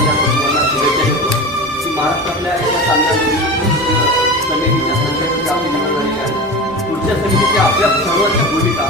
आपल्या महाराष्ट्रातल्या एका चांगल्या समितीच्या आपल्या सर्वांच्या भूमिका.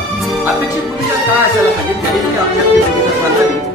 अपेक्षित भूमिका काय असायला पाहिजे? त्याही आपल्या समितीला सांगावी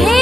Hey.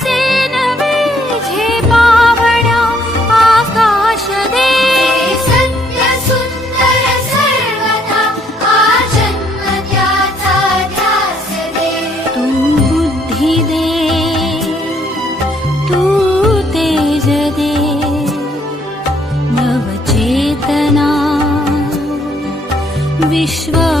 Ishwar.